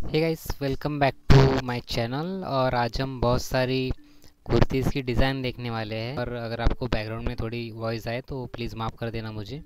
Hey guys welcome back to my channel और आज हम बहुत सारी कुर्तीज़ की डिज़ाइन देखने वाले हैं। और अगर आपको बैकग्राउंड में थोड़ी वॉइस आए तो प्लीज़ माफ़ कर देना मुझे।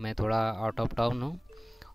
मैं थोड़ा आउट ऑफ़ टाउन हूँ।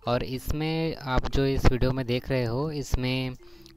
और इसमें आप जो इस वीडियो में देख रहे हो, इसमें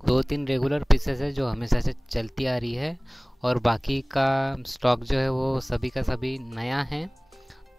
दो तीन रेगुलर पीसेस है जो हमेशा से चलती आ रही है। और बाकी का स्टॉक जो है, वो सभी का सभी नया है।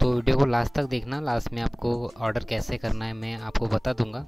तो वीडियो को लास्ट तक देखना, लास्ट में आपको ऑर्डर कैसे करना है मैं आपको बता दूँगा।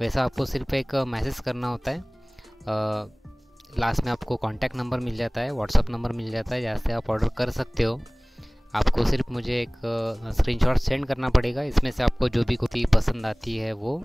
वैसा आपको सिर्फ़ एक मैसेज करना होता है। लास्ट में आपको कॉन्टैक्ट नंबर मिल जाता है व्हाट्सअप नंबर मिल जाता है जहाँ से आप ऑर्डर कर सकते हो। आपको सिर्फ़ मुझे एक स्क्रीनशॉट सेंड करना पड़ेगा, इसमें से आपको जो भी कुर्ती पसंद आती है वो।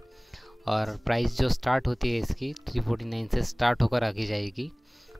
और प्राइस जो स्टार्ट होती है इसकी थ्री फोर्टी नाइन से स्टार्ट होकर आगे जाएगी।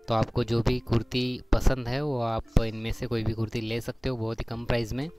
तो आपको जो भी कुर्ती पसंद है, वो आप इनमें से कोई भी कुर्ती ले सकते हो, बहुत ही कम प्राइस में।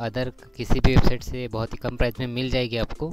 अदर किसी भी वेबसाइट से बहुत ही कम प्राइस में मिल जाएगी आपको।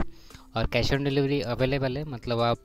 और कैश ऑन डिलीवरी अवेलेबल है मतलब आप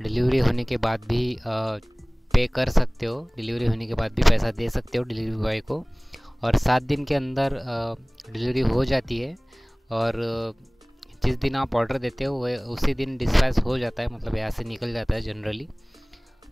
डिलीवरी होने के बाद भी पे कर सकते हो। डिलीवरी होने के बाद भी पैसा दे सकते हो डिलीवरी बॉय को। और सात दिन के अंदर डिलीवरी हो जाती है। और जिस दिन आप ऑर्डर देते हो, वह उसी दिन डिस्पैच हो जाता है मतलब यहाँ से निकल जाता है जनरली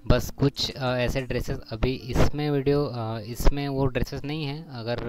बस कुछ ऐसे ड्रेसेस अभी इसमें वीडियो इसमें वो ड्रेसेस नहीं है। अगर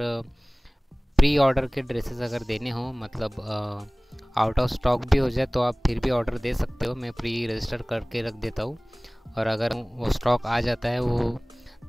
प्री ऑर्डर के ड्रेसेस अगर देने हो मतलब आउट ऑफ़ स्टॉक भी हो जाए तो आप फिर भी ऑर्डर दे सकते हो। मैं प्री रजिस्टर करके रख देता हूँ। और अगर वो स्टॉक आ जाता है वो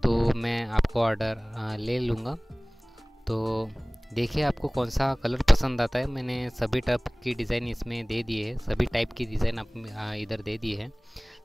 तो मैं आपको ऑर्डर ले लूँगा। तो देखिए आपको कौन सा कलर पसंद आता है। मैंने सभी टाइप की डिज़ाइन इसमें दे दी है। सभी टाइप की डिज़ाइन आप इधर दे दी है।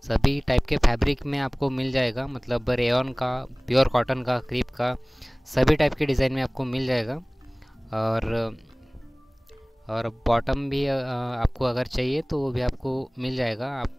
सभी टाइप के फैब्रिक में आपको मिल जाएगा। मतलब रेयन का प्योर कॉटन का क्रीप का, सभी टाइप के डिज़ाइन में आपको मिल जाएगा। और और बॉटम भी आपको अगर चाहिए तो वो भी आपको मिल जाएगा। आप,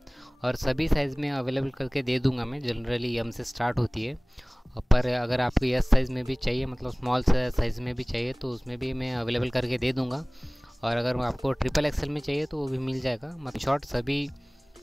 और सभी साइज़ में अवेलेबल करके दे दूँगा मैं। जनरली एम से स्टार्ट होती है। पर अगर आपको यस साइज़ में भी चाहिए मतलब स्मॉल साइज़ में भी चाहिए तो उसमें भी मैं अवेलेबल करके दे दूँगा। और अगर आपको ट्रिपल एक्सल में चाहिए तो वो भी मिल जाएगा। मतलब शॉर्ट सभी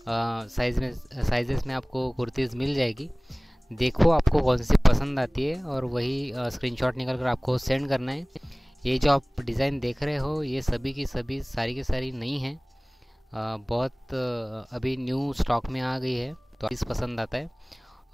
साइज़ में साइजेस में आपको कुर्तीज़ मिल जाएगी। देखो आपको कौन सी पसंद आती है और वही स्क्रीनशॉट निकल कर आपको सेंड करना है। ये जो आप डिज़ाइन देख रहे हो, ये सभी की सभी, सारी की सारी नई हैं। बहुत अभी न्यू स्टॉक में आ गई है तो इस पसंद आता है।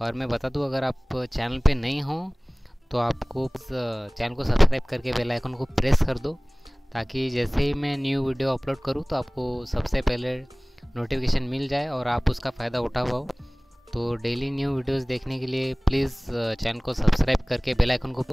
और मैं बता दूँ, अगर आप चैनल पे नहीं हो तो आपको चैनल को सब्सक्राइब करके बेल आइकन को प्रेस कर दो, ताकि जैसे ही मैं न्यू वीडियो अपलोड करूँ तो आपको सबसे पहले नोटिफिकेशन मिल जाए और आप उसका फ़ायदा उठा पाओ। तो डेली न्यू वीडियोस देखने के लिए, प्लीज़ चैनल को सब्सक्राइब करके बेल आइकन को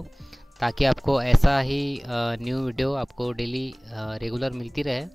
ताकि आपको ऐसा ही न्यू वीडियो आपको डेली रेगुलर मिलती रहे।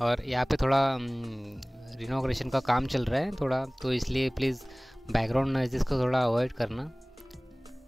और यहाँ पे थोड़ा रिनोग्रेशन का काम चल रहा है थोड़ा तो इसलिए प्लीज़ बैकग्राउंड नॉइजेस को थोड़ा अवॉइड करना।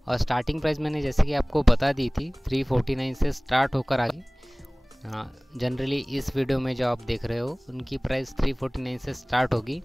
और स्टार्टिंग प्राइस मैंने जैसे कि आपको बता दी थी 349 से स्टार्ट होकर आगे। जनरली इस वीडियो में जो आप देख रहे हो, उनकी प्राइस 349 से स्टार्ट होगी।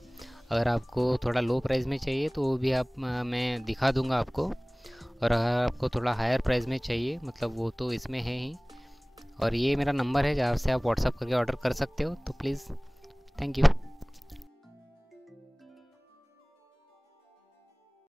अगर आपको थोड़ा लो प्राइस में चाहिए तो वो भी आप मैं दिखा दूँगा आपको। और अगर आपको थोड़ा हायर प्राइस में चाहिए मतलब वो तो इसमें है ही। और ये मेरा नंबर है, जहाँ से आप व्हाट्सअप करके ऑर्डर कर सकते हो तो प्लीज़ थैंक यू